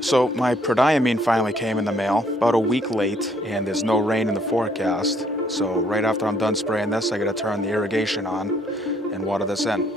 So my prodiamine finally came in the mail about a week late and there's no rain in the forecast. So right after I'm done spraying this, I gotta turn the irrigation on and water this in.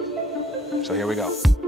So here we go.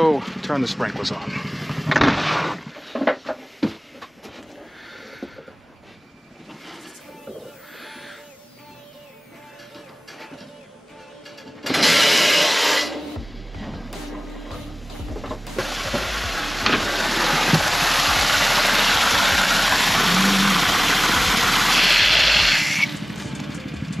Go turn the sprinklers on.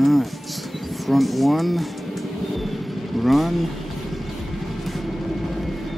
Alright, front one, run,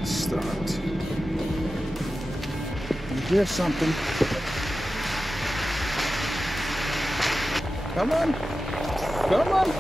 start. I hear something. Come on, come on,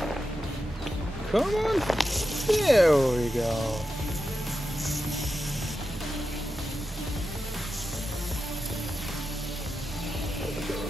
come on. There we go.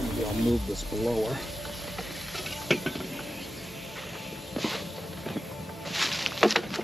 Maybe I'll move this blower.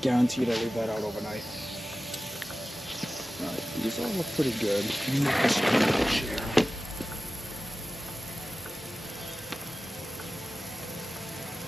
Guaranteed I leave that out overnight. Alright, these all look pretty good.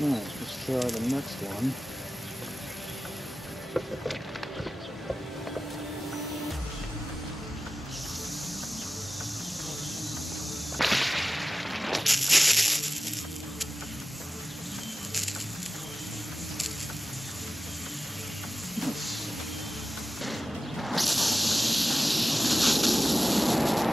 Alright, let's try the next one.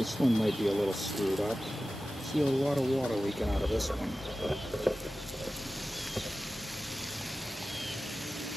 This one might be a little screwed up. See a lot of water leaking out of this one.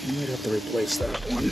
I might have to replace that one.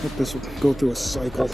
Let this go through a cycle.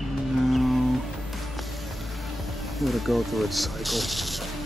Now, let it go through its cycle.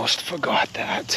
Almost forgot that.